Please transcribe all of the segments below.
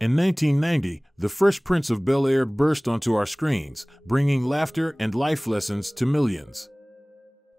In 1990, The Fresh Prince of Bel Air burst onto our screens, bringing laughter and life lessons to millions.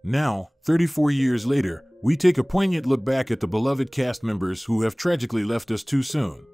Now, 34 years later, we take a poignant look back at the beloved cast members who have tragically left us too soon.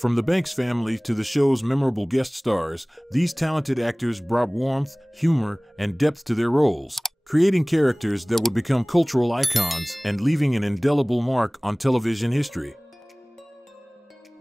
From the Banks family to the show's memorable guest stars, these talented actors brought warmth, humor, and depth to their roles, creating characters that would become cultural icons and leaving an indelible mark on television history.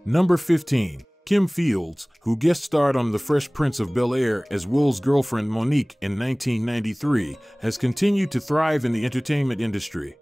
Number 15. Kim Fields, who guest starred on The Fresh Prince of Bel Air as Will's girlfriend Monique in 1993, has continued to thrive in the entertainment industry.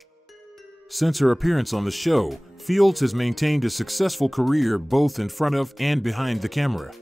Since her appearance on the show, Fields has maintained a successful career both in front of and behind the camera.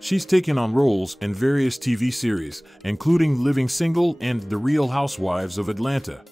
She's taken on roles in various TV series, including Living Single and The Real Housewives of Atlanta.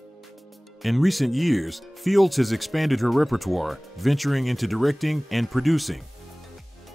In recent years, Fields has expanded her repertoire, venturing into directing and producing.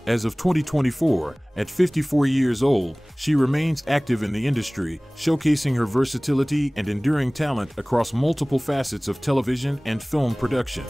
As of 2024, at 54 years old, she remains active in the industry, showcasing her versatility and enduring talent across multiple facets of television and film production.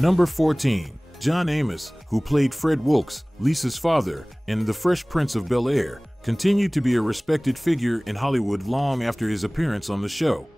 Number 14. John Amos, who played Fred Wilkes, Lisa's father, in The Fresh Prince of Bel Air, continued to be a respected figure in Hollywood long after his appearance on the show.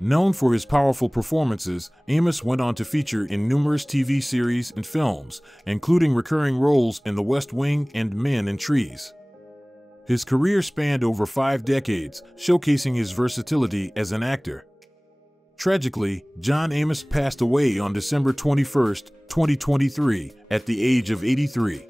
Known for his powerful performances, Amos went on to feature in numerous TV series and films, including recurring roles in The West Wing and Men in Trees. His career spanned over five decades, showcasing his versatility as an actor. Tragically, John Amos passed away on December 21, 2023, at the age of 83.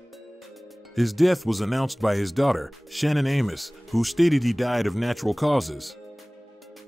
His death was announced by his daughter, Shannon Amos, who stated he died of natural causes.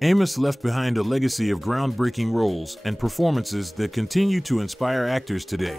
Amos left behind a legacy of groundbreaking roles and performances that continue to inspire actors today.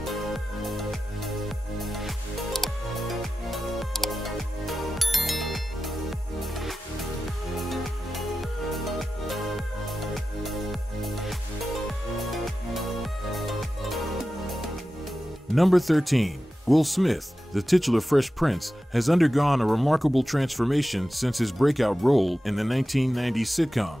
Number 13. Will Smith, the titular Fresh Prince, has undergone a remarkable transformation since his breakout role in the 1990s sitcom.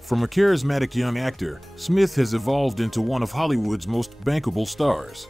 From a charismatic young actor, Smith has evolved into one of Hollywood's most bankable stars.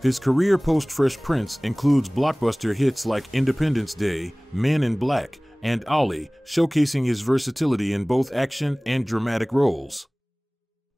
His career post Fresh Prince includes blockbuster hits like Independence Day, Men in Black, and Ali, showcasing his versatility in both action and dramatic roles.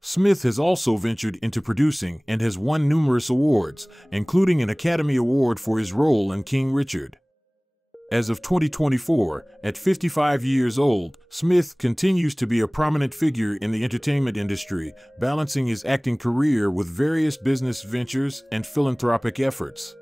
Smith has also ventured into producing and has won numerous awards, including an Academy Award for his role in King Richard. As of 2024, at 55 years old, Smith continues to be a prominent figure in the entertainment industry, balancing his acting career with various business ventures and philanthropic efforts.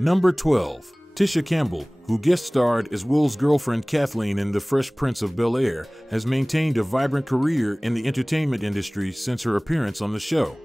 Number 12. Tisha Campbell, who guest starred as Will's girlfriend Kathleen in The Fresh Prince of Bel Air, has maintained a vibrant career in the entertainment industry since her appearance on the show.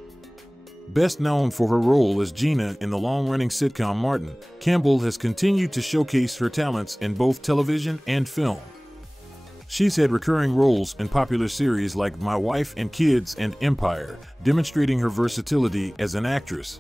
Best known for her role as Gina in the long running sitcom Martin, Campbell has continued to showcase her talents in both television and film. She's had recurring roles in popular series like My Wife and Kids and Empire, demonstrating her versatility as an actress.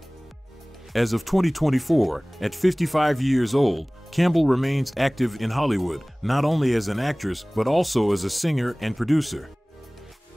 As of 2024, at 55 years old, Campbell remains active in Hollywood, not only as an actress, but also as a singer and producer.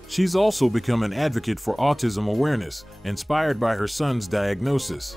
She's also become an advocate for autism awareness, inspired by her son's diagnosis.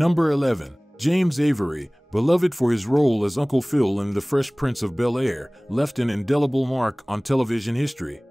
Number 11. James Avery, beloved for his role as Uncle Phil in The Fresh Prince of Bel Air, left an indelible mark on television history.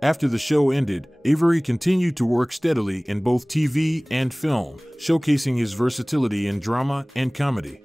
After the show ended, Avery continued to work steadily in both TV and film, showcasing his versatility in drama and comedy.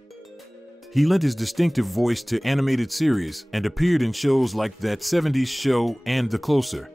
He lent his distinctive voice to animated series and appeared in shows like That 70s Show and The Closer.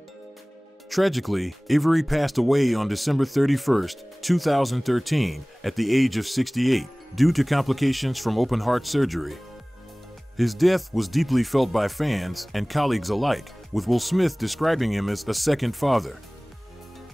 Tragically, Avery passed away on December 31, 2013, at the age of 68, due to complications from open heart surgery. His death was deeply felt by fans and colleagues alike, with Will Smith describing him as a second father.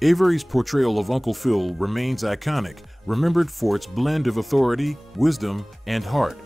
Avery's portrayal of Uncle Phil remains iconic, remembered for its blend of authority, wisdom, and heart.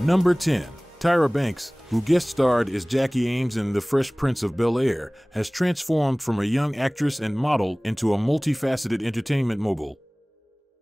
Number 10. Tyra Banks, who guest starred as Jackie Ames in The Fresh Prince of Bel Air, has transformed from a young actress and model into a multifaceted entertainment mogul.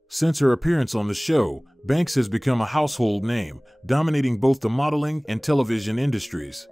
Since her appearance on the show, Banks has become a household name, dominating both the modeling and television industries.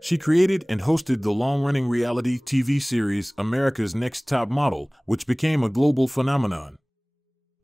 She created and hosted the long running reality TV series America's Next Top Model, which became a global phenomenon.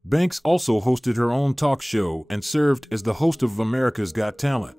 Banks also hosted her own talk show and served as the host of America's Got Talent.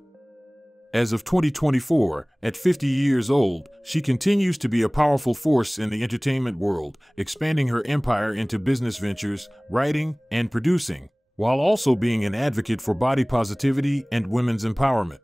As of 2024, at 50 years old, she continues to be a powerful force in the entertainment world, expanding her empire into business ventures, writing, and producing, while also being an advocate for body positivity and women's empowerment.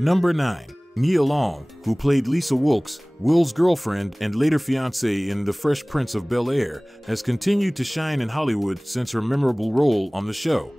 Number 9. Nia Long, who played Lisa Wilkes, Will's girlfriend and later fiancée in The Fresh Prince of Bel Air, has continued to shine in Hollywood since her memorable role on the show.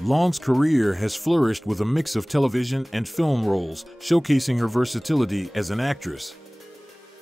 Long's career has flourished with a mix of television and film roles, showcasing her versatility as an actress.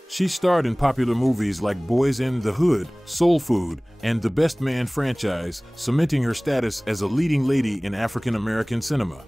She starred in popular movies like Boyz n the Hood, Soul Food, and The Best Man franchise, cementing her status as a leading lady in African American cinema.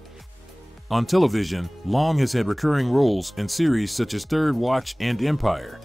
On television, Long has had recurring roles in series such as Third Watch and Empire.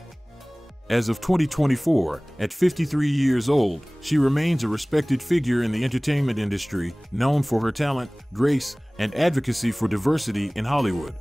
As of 2024, at 53 years old, she remains a respected figure in the entertainment industry, known for her talent, grace, and advocacy for diversity in Hollywood.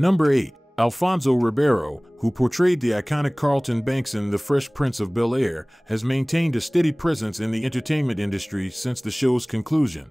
Number 8. Alfonso Ribeiro, who portrayed the iconic Carlton Banks in The Fresh Prince of Bel Air, has maintained a steady presence in the entertainment industry since the show's conclusion.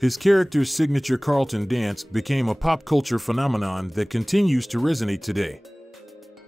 His character's signature Carlton dance became a pop culture phenomenon that continues to resonate today.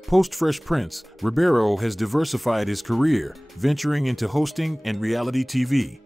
Post Fresh Prince, Ribeiro has diversified his career, venturing into hosting and reality TV.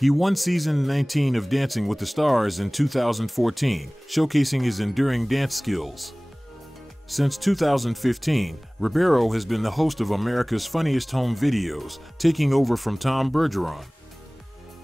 He won season 19 of Dancing with the Stars in 2014, showcasing his enduring dance skills. Since 2015, Ribeiro has been the host of America's Funniest Home Videos, taking over from Tom Bergeron.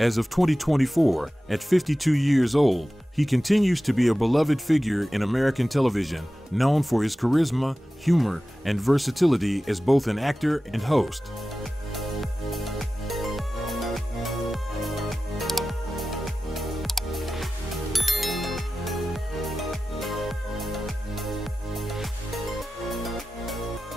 As of 2024, at 52 years old, he continues to be a beloved figure in American television, known for his charisma, humor, and versatility as both an actor and host.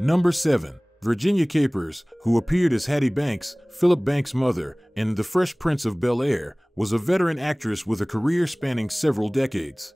Number 7. Virginia Capers, who appeared as Hattie Banks, Philip Banks' mother, in The Fresh Prince of Bel Air, was a veteran actress with a career spanning several decades.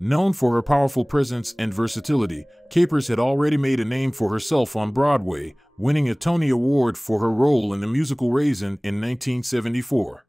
Known for her powerful presence and versatility, Capers had already made a name for herself on Broadway, winning a Tony Award for her role in the musical Raisin in 1974.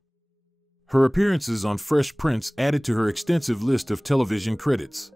Her appearances on Fresh Prince added to her extensive list of television credits.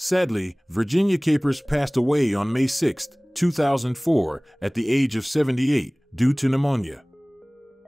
Sadly, Virginia Capers passed away on May 6, 2004, at the age of 78, due to pneumonia.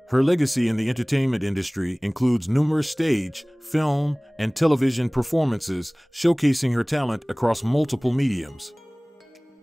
Her legacy in the entertainment industry includes numerous stage, film, and television performances showcasing her talent across multiple mediums.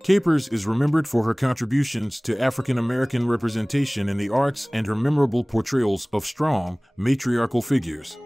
Capers is remembered for her contributions to African American representation in the arts and her memorable portrayals of strong, matriarchal figures.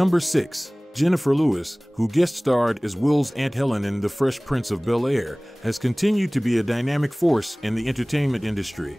Number 6. Jennifer Lewis, who guest starred as Will's Aunt Helen in The Fresh Prince of Bel Air, has continued to be a dynamic force in the entertainment industry.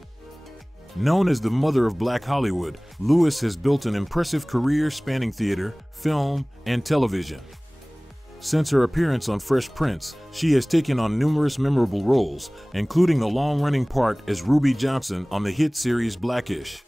Known as the mother of Black Hollywood, Lewis has built an impressive career spanning theater, film, and television. Since her appearance on Fresh Prince, she has taken on numerous memorable roles, including a long-running part as Ruby Johnson on the hit series Blackish.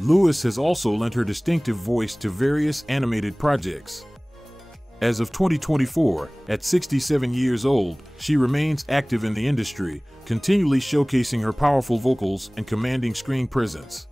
Lewis has also lent her distinctive voice to various animated projects. As of 2024, at 67 years old, she remains active in the industry, continually showcasing her powerful vocals and commanding screen presence.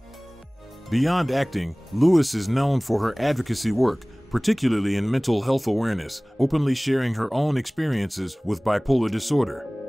Beyond acting, Lewis is known for her advocacy work, particularly in mental health awareness, openly sharing her own experiences with bipolar disorder.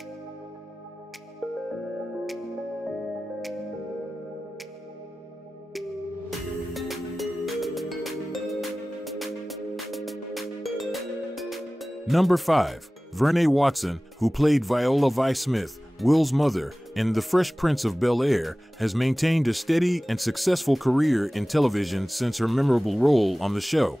Number 5. Vernee Watson, who played Viola Vi Smith, Will's mother, in The Fresh Prince of Bel Air, has maintained a steady and successful career in television since her memorable role on the show.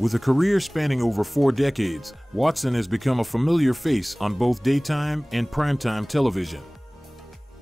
With a career spanning over four decades, Watson has become a familiar face on both daytime and primetime television.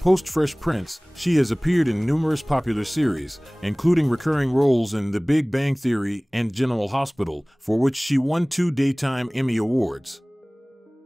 Post Fresh Prince, she has appeared in numerous popular series, including recurring roles in The Big Bang Theory and General Hospital, for which she won two Daytime Emmy Awards.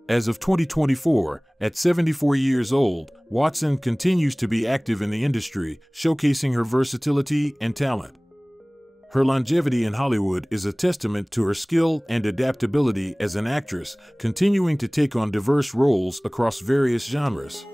As of 2024, at 74 years old, Watson continues to be active in the industry, showcasing her versatility and talent. Her longevity in Hollywood is a testament to her skill and adaptability as an actress, continuing to take on diverse roles across various genres.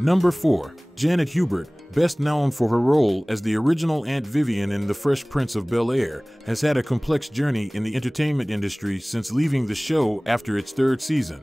Number 4. Janet Hubert, best known for her role as the original Aunt Vivian in The Fresh Prince of Bel Air, has had a complex journey in the entertainment industry since leaving the show after its third season.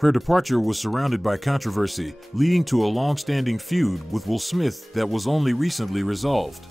Her departure was surrounded by controversy, leading to a long-standing feud with Will Smith that was only recently resolved.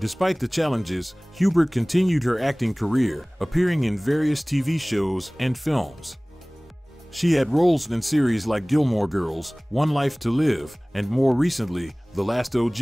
Despite the challenges, Hubert continued her acting career, appearing in various TV shows and films. She had roles in series like Gilmore Girls, One Life to Live, and more recently, The Last OG.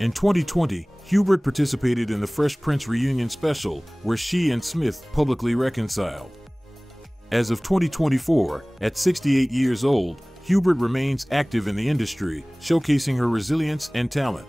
In 2020, Hubert participated in the Fresh Prince reunion special, where she and Smith publicly reconciled. As of 2024, at 68 years old, Hubert remains active in the industry, showcasing her resilience and talent.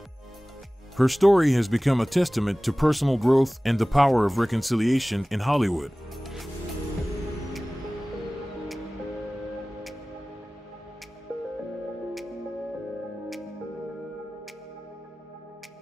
Her story has become a testament to personal growth and the power of reconciliation in Hollywood.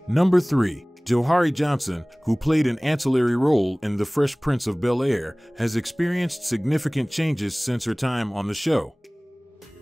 Number 3. Johari Johnson, who played an ancillary role in The Fresh Prince of Bel Air, has experienced significant changes since her time on the show.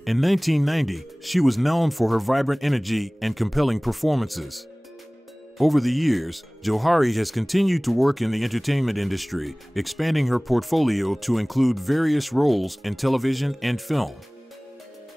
In 1990, she was known for her vibrant energy and compelling performances. Over the years, Johari has continued to work in the entertainment industry, expanding her portfolio to include various roles in television and film.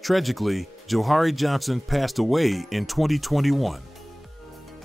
Tragically, Johari Johnson passed away in 2021.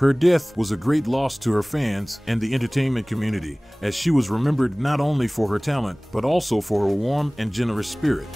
Her death was a great loss to her fans and the entertainment community, as she was remembered not only for her talent, but also for her warm and generous spirit.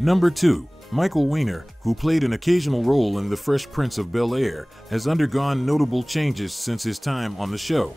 Number 2. Michael Weiner, who played an occasional role in The Fresh Prince of Bel Air, has undergone notable changes since his time on the show.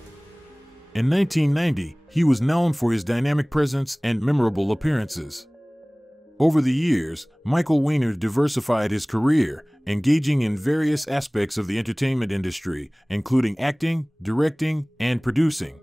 In 1990, he was known for his dynamic presence and memorable appearances. Over the years, Michael Weiner diversified his career, engaging in various aspects of the entertainment industry, including acting, directing, and producing.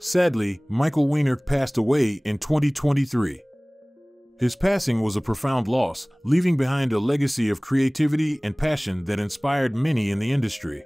Sadly, Michael Weiner passed away in 2023. His passing was a profound loss, leaving behind a legacy of creativity and passion that inspired many in the industry.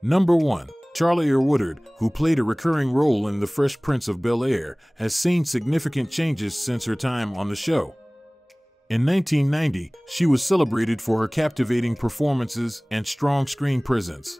Number 1. Charlayne Woodard, who played a recurring role in The Fresh Prince of Bel Air, has seen significant changes since her time on the show. In 1990, she was celebrated for her captivating performances and strong screen presence.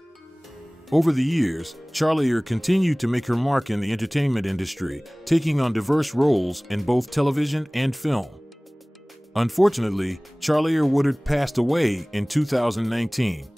Over the years, Charlayne continued to make her mark in the entertainment industry, taking on diverse roles in both television and film. Unfortunately, Charlayne Woodard passed away in 2019.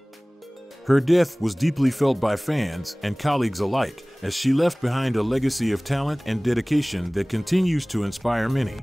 Her death was deeply felt by fans and colleagues alike, as she left behind a legacy of talent and dedication that continues to inspire many.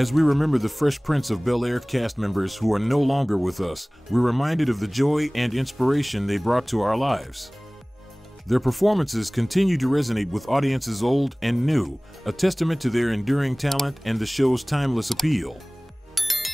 As we remember the Fresh Prince of Bel Air cast members who are no longer with us, we're reminded of the joy and inspiration they brought to our lives. Their performances continue to resonate with audiences old and new, a testament to their enduring talent and the show's timeless appeal.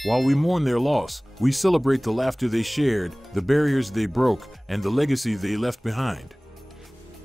While we mourn their loss, we celebrate the laughter they shared, the barriers they broke, and the legacy they left behind.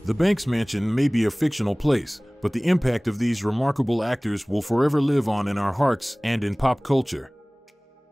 The Banks Mansion may be a fictional place, but the impact of these remarkable actors will forever live on in our hearts and in pop culture.